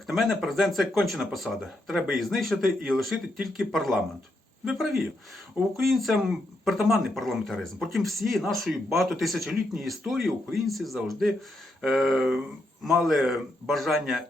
Як на мене, президент це кончена посада. Треба її знищити і лишити тільки парламент. Ви праві. Українцям притаманний парламентаризм. Потім всієї нашої багатотисячолітньої історії українці завжди е, мали бажання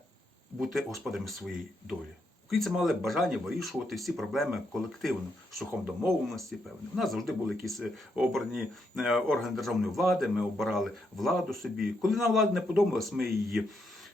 бути господарями своєї долі. Українці мали бажання вирішувати всі проблеми колективно, шляхом домовленості. Певне. У нас завжди були якісь е, обрані е, органи державної влади. Ми обирали владу собі. Коли нам влада не подобалась, ми її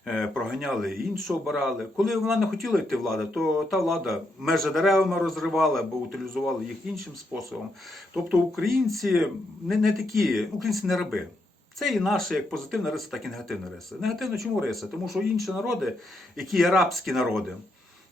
е, проганяли іншу обирали. Коли вона не хотіла йти влада, то та влада межі деревами розривала або утилізувала їх іншим способом. Тобто українці не, не такі, українці не раби. Це і наша як позитивна риса, так і негативна риса. Негативна чому риса? Тому що інші народи, які арабські народи,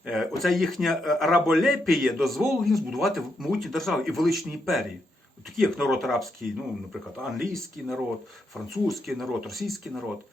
е, оця їхня е, раболепіє дозволила їм збудувати могутні держави і величні імперії. Такі як народ арабський, ну, наприклад, англійський народ, французький народ, російський народ.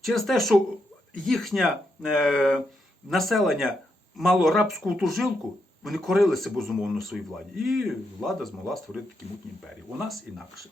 Через те, що їхнє е, населення мало рабську ту жилку, вони корилися безумовно своїй владі. І влада змогла створити такі мутні імперії. У нас інакше.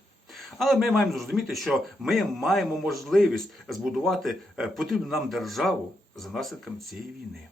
Але ми маємо зрозуміти, що ми маємо можливість збудувати е, потрібну нам державу за наслідками цієї війни.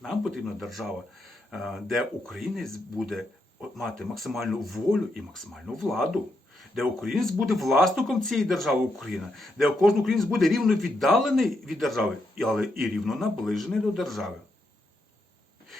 Нам потрібна держава, е, де українець буде мати максимальну волю і максимальну владу, де українець буде власником цієї держави Україна, де кожен українець буде рівно віддалений від держави, але і рівно наближений до держави.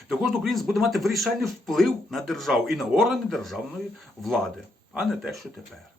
Де кожен українець буде мати вирішальний вплив на державу і на органи державної влади, а не те, що тепер.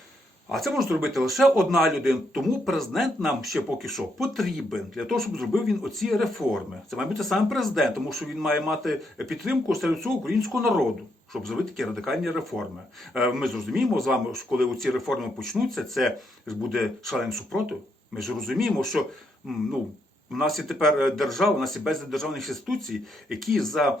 А це може зробити лише одна людина. Тому президент нам ще поки що потрібен для того, щоб зробив він оці реформи. Це має бути саме президент, тому що він має мати підтримку серед цього українського народу, щоб зробити такі радикальні реформи. Е, Ми зрозуміємо з вами, що коли ці реформи почнуться, це буде шалений супротив. Ми ж розуміємо, що ну. У нас є тепер е, держава, у нас є безліч державних інституцій, які за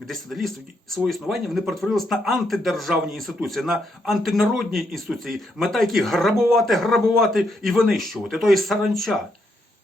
десятиліття свого існування вони перетворилися на антидержавні інституції, на антинародні інституції, мета яких грабувати, грабувати і винищувати. То є саранча.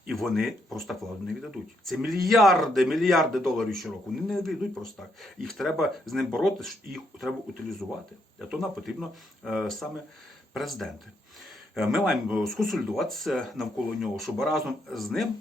І вони просто владу не віддадуть. Це мільярди, мільярди доларів щороку. Вони не віддадуть просто так. Їх треба з ним боротися, їх треба утилізувати. Для того нам потрібно е, саме президенти. Е, Ми маємо сконсолідуватися навколо нього, щоб разом з ним е,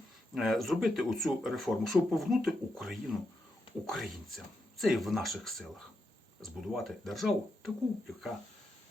зробити оцю реформу, щоб повернути Україну українцям. Це і в наших силах збудувати державу таку, яка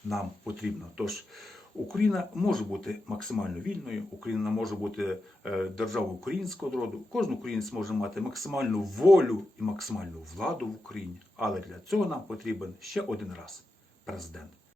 нам потрібна. Тож Україна може бути максимально вільною, Україна може бути е, державою українського роду. Кожен українець може мати максимальну волю і максимальну владу в Україні. Але для цього нам потрібен ще один раз президент.